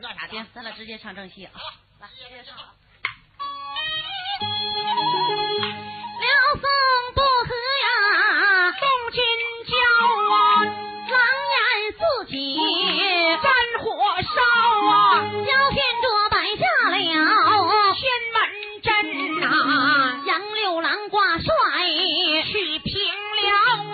啥，行，咱俩直接唱正戏啊。来，直接唱。刘峰。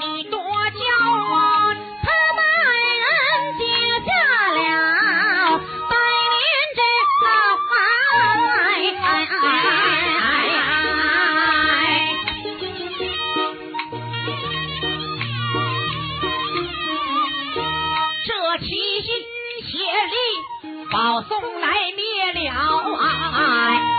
mi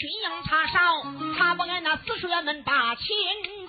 巡营查哨，他不按那四书院门把亲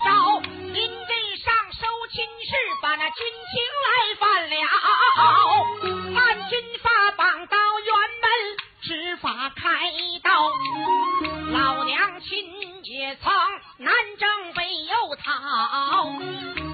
招，临阵上收亲事，把那军情来犯了。按军法绑到辕门，执法开刀。老娘亲也曾南征北又讨。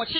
我情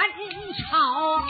汉朝，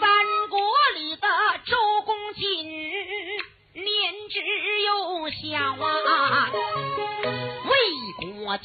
三国里的周公瑾年只有小啊，为国家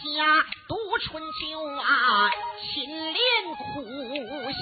读春秋啊，勤练苦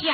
学，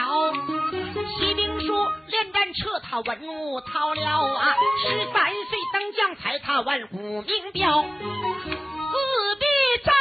骑兵书练战车，他文武韬略啊，十三岁当将才，他万古名标，赤壁战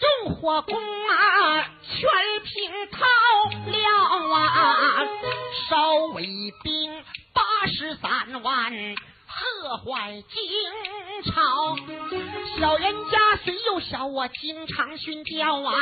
用火攻啊，全。惊涛了啊，烧微兵八十三万，破坏京朝。小人家虽幼小，我经常训教啊，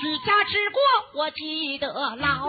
举家之过我记得牢。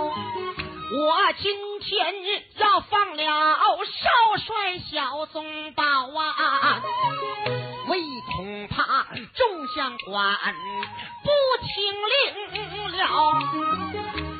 我今天要放了少帅小宗保啊，唯恐怕众相官听令了。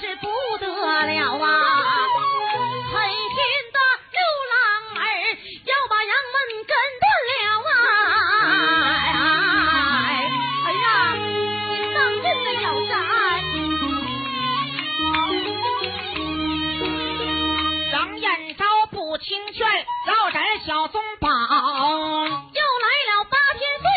是不得了啊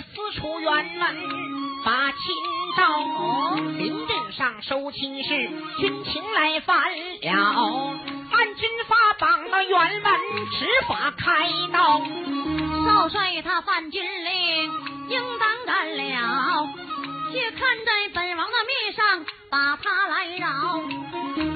私出辕门，把秦昭侯临阵上收亲事，军情来犯了，按军法绑到辕门，执法开刀。少帅他犯军令，应当斩了。且看在本王的面上，把他来饶。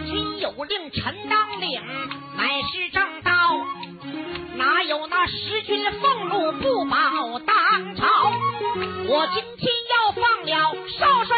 君有令，臣当领，乃是正道。哪有那十军俸禄不保当朝？我今天要放了少帅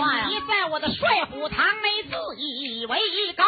话呀？你在我的帅府堂内自以为高。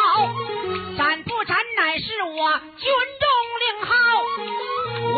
斩不斩乃是我军中令号，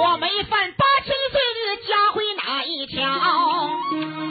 我没犯八千岁的家规哪一条？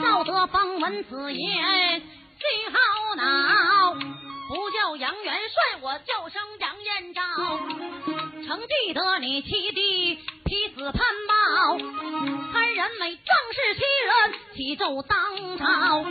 赵德芳闻此言最好恼，不叫杨元帅，我叫声杨延昭。曾记得你七弟妻子潘豹，潘仁美仗势欺人，起奏当朝。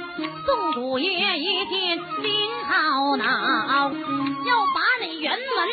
宋祖爷一见心好恼，要把你辕门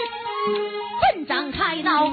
奋掌开刀，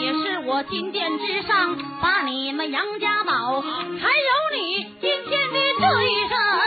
也是我金殿之上把你们杨家宝，还有你今天的这一生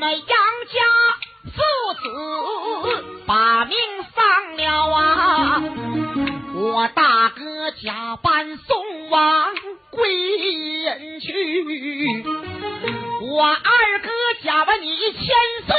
们杨家父子把命丧了啊！我大哥假扮送往归人去，我二哥假扮你千岁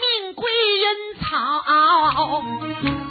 命归阴曹，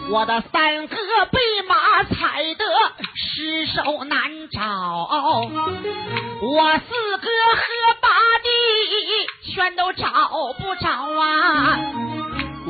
我的三哥被马踩得尸首难找，我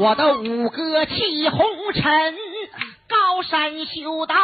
我的五哥弃红尘，高山修道；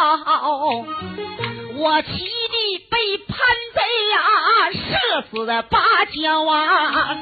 我七弟被叛贼呀射死在芭蕉啊！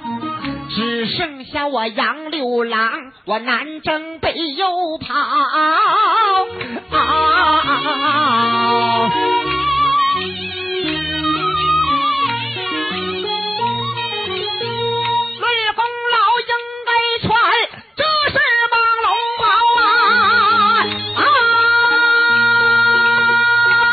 只剩下我杨六郎，我南征北又跑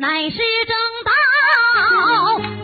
乃是正道。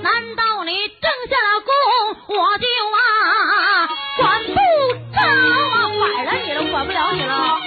难道你正下了功，我就啊管不着啊？反了你了，管不了你了。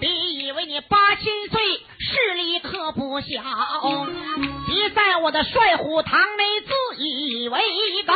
别以为你八千岁势力可不小，别在我的帅虎堂内自以为高。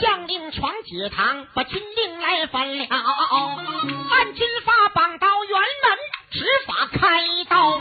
将令闯解堂，把军令来反了，按军法绑到辕门，执法开刀。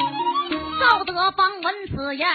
赵德芳闻此言，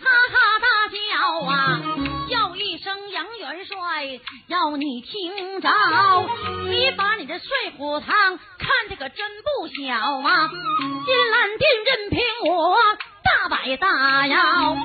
哈哈大笑啊，叫一声杨元帅，要你听着，你把你的睡虎堂看的可真不小啊！金兰殿任凭我大摆大摇，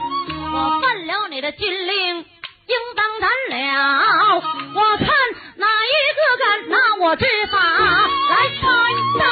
我犯了你的军令，应当斩了。我看哪一个敢拿我之法来穿刀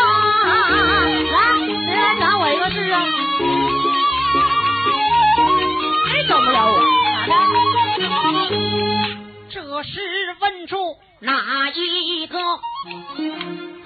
啊！来，谁来斩我一个试试？谁整不了我？咋的？这是问住哪一个？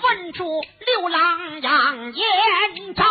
问住六郎杨延昭，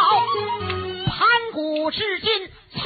盘古至今从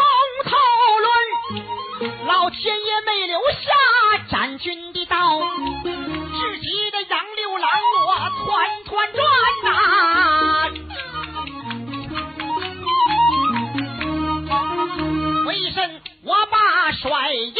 头老天爷没留下斩军的刀，至极的杨六郎我团团转呐、为甚我把甩印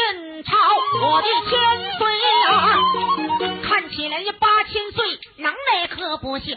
钞？我的千岁儿看起来八千岁，能耐可不小，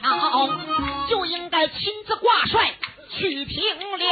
就应该亲自挂帅曲平了。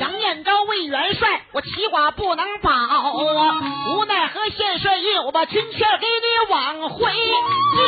杨延昭为元帅，我齐寡不能保！无奈何县帅印，我把军权给你往回交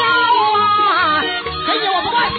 啊！给你我不换。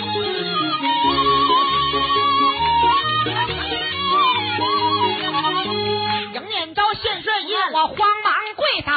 杨延昭县帅印，我慌忙跪倒。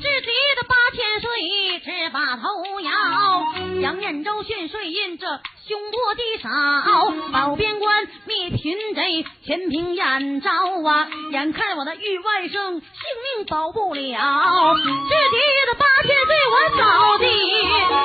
至极的八千岁，只把头摇。杨延昭训税印这凶多吉少，保边关灭群贼，全凭燕昭啊！眼看我的玉万生性命保不了，至极的八千岁，我扫地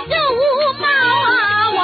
就无毛啊！我。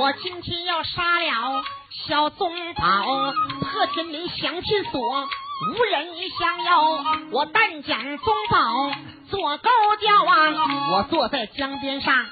我今天要杀了小宗保，破天门降天锁，无人相邀。我但讲宗保做勾交啊，我坐在江边上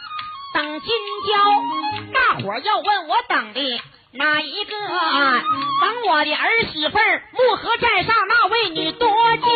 等金交。大伙儿要问我等的哪一个？等我的儿媳妇儿木河寨上那位女多娇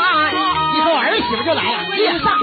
啊！你说我儿媳妇就来了，列上。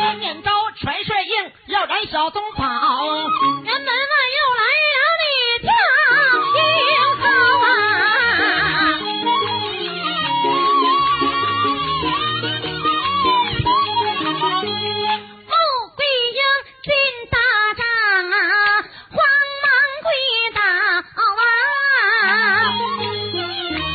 杨延昭传帅硬要斩小宗保，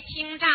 听着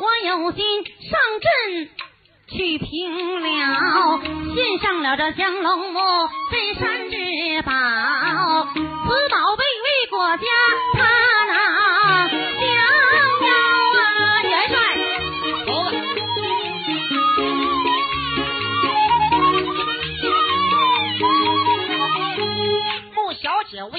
我有心上阵去平辽，献上了这降龙木镇山之宝，此宝贝为国家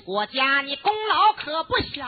国家，你功劳可不小。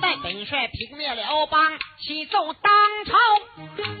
待本帅平灭辽邦，启奏当朝，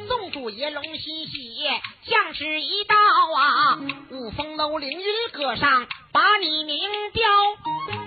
宋主爷龙欣喜，将士一到啊，五峰楼凌云阁上把你名标。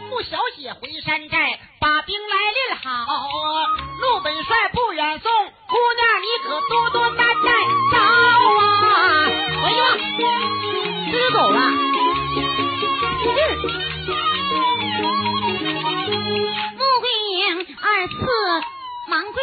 穆小姐回山寨，把兵来练好，陆本帅不远送，姑娘你可多多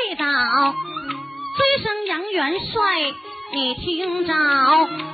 跪倒，追生杨元帅，你听着，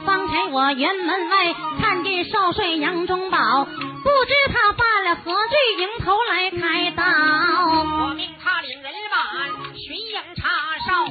方才我辕门外看见少帅杨忠宝，不知他犯了何罪，迎头来开刀。我命他领人马巡营查哨，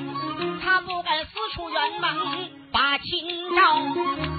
他不敢私出辕门把亲招。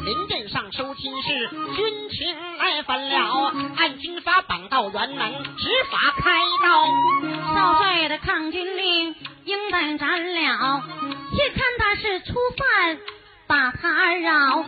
临阵上收亲事，军情来分了，按军法绑到辕门，执法开刀。少帅的抗军令应当斩了，且看他是初犯，把他饶。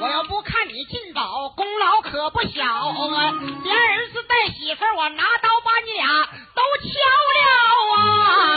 我要不看你进宝，功劳可不小啊！连儿子带媳妇，我拿刀把你俩都敲了啊！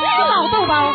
这老豆包。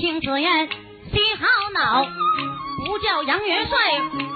听此言，心好恼，不叫杨元帅，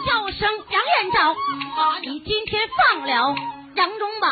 叫声杨元昭。你今天放了杨忠宝，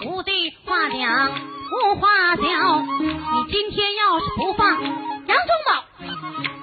不对话讲，无话讲。你今天要是不放杨忠宝，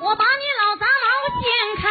我把你老杂毛掀开，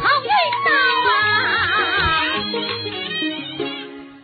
好运刀啊！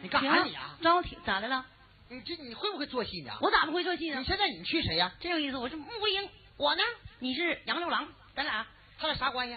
你干啥你啊？招挺咋的了？你这你会不会做戏呢？我咋不会做戏呢你？现在你去谁呀？真有意思，我是穆桂英，我呢？你是杨六郎，咱俩，他俩啥关系？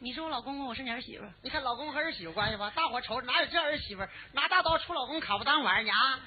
你是我老公公，我是你儿媳妇。你看老公和儿媳妇关系吧，大伙瞅着哪有这儿媳妇拿大刀出老公卡不当玩意儿啊？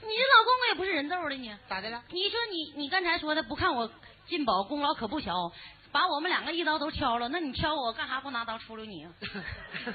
你这老公公也不是人揍的你，咋的了？你说你你刚才说的不看我进宝功劳可不小，把我们两个一刀都敲了，那你敲我干啥不拿刀出溜你啊？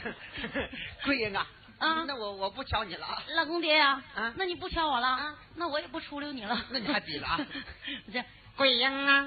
桂英啊，啊那我我不敲你了啊。老公爹呀、啊那你不敲我了啊，那我也不出溜你了。那你还比了啊？这桂英啊，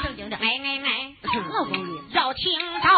正经点，奶奶奶。老公爹，要听着，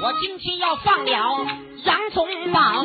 我今天要放了杨宗保，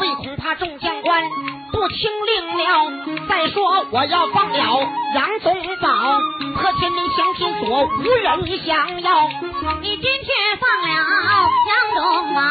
为恐怕众将官不听令了。再说我要放了杨宗保，和天门降天锁无人降妖。你今天放了杨宗保，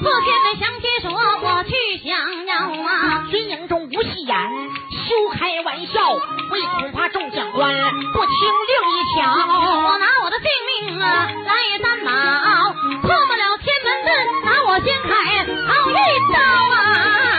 破天门降天锁，我去降妖啊！军营中无戏言，休开玩笑，为恐怕众将官不听令一我。拿我的性命啊来担保，破不了天门阵，拿我先开好一刀啊！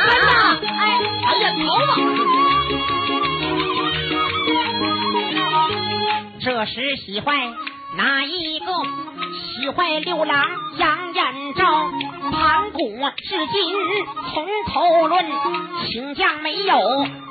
真的哎哎呀，逃吧！这时喜坏哪一个？喜坏六郎杨延昭，盘古至今从头论，请将没有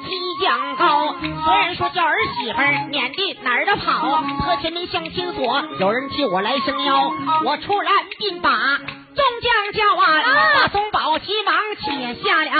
激将高。虽然说叫儿媳妇儿撵的哪儿的跑，和前面相亲所，有人替我来撑腰，我出然并把众将叫啊，大松宝急忙解下了